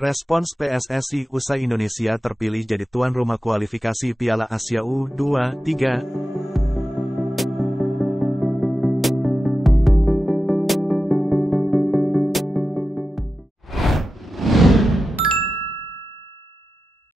Respons PSSI usai Indonesia terpilih jadi tuan rumah kualifikasi Piala Asia U23.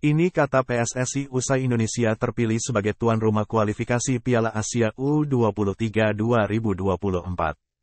Ini kata PSSI usai Indonesia terpilih sebagai tuan rumah kualifikasi Piala Asia U23 2024.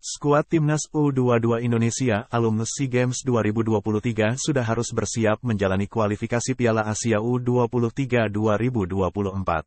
Skuad Timnas U22 Indonesia alumnus SEA Games 2023 sudah harus bersiap menjalani kualifikasi Piala Asia U23 2024.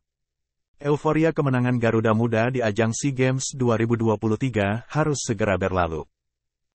Euforia kemenangan Garuda Muda di ajang SEA Games 2023 harus segera berlalu.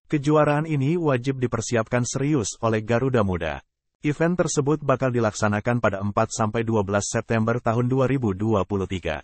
Kejuaraan ini wajib dipersiapkan serius oleh Garuda Muda. Event tersebut bakal dilaksanakan pada 4-12 September tahun 2023.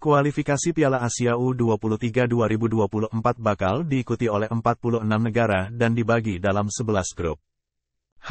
Kualifikasi Piala Asia U23 2024 bakal diikuti oleh 46 negara dan dibagi dalam 11 grup.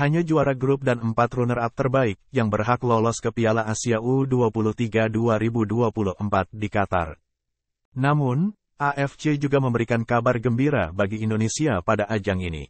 Hanya juara grup dan 4 runner-up terbaik yang berhak lolos ke Piala Asia U23 2024 di Qatar. Namun, AFC juga memberikan kabar gembira bagi Indonesia pada ajang ini.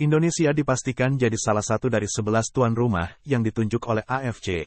Indonesia dipastikan jadi salah satu dari 11 tuan rumah yang ditunjuk oleh AFC.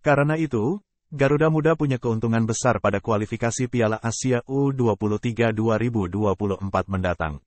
Karena itu, Garuda Muda punya keuntungan besar pada kualifikasi Piala Asia U23 2024 mendatang.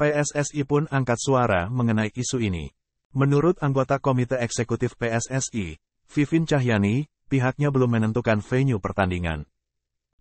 PSSI pun angkat suara mengenai isu ini. Menurut anggota Komite Eksekutif PSSI, Vivin Cahyani, pihaknya belum menentukan venue pertandingan.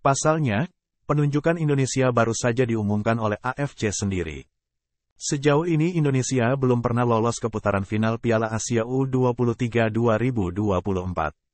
Pasalnya, penunjukan Indonesia baru saja diumumkan oleh AFC sendiri. Sejauh ini Indonesia belum pernah lolos ke putaran final Piala Asia U23 2024.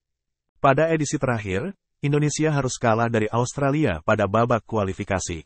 Pada edisi terakhir, Indonesia harus kalah dari Australia pada babak kualifikasi.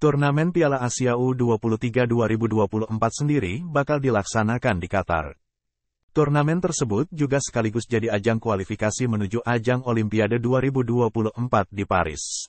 Turnamen Piala Asia U23 2024 sendiri bakal dilaksanakan di Qatar. Turnamen tersebut juga sekaligus jadi ajang kualifikasi menuju ajang Olimpiade 2024 di Paris.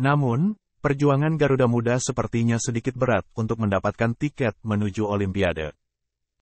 Namun, perjuangan Garuda Muda sepertinya sedikit berat untuk mendapatkan tiket menuju Olimpiade.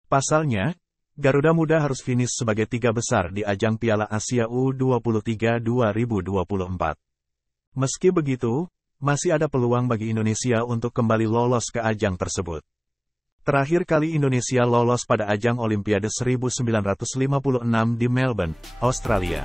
Pasalnya, Garuda Muda harus finish sebagai tiga besar di ajang Piala Asia U23 2024. Meski begitu, masih ada peluang bagi Indonesia untuk kembali lolos ke ajang tersebut. Terakhir kali Indonesia lolos pada ajang Olimpiade 1956 di Melbourne, Australia.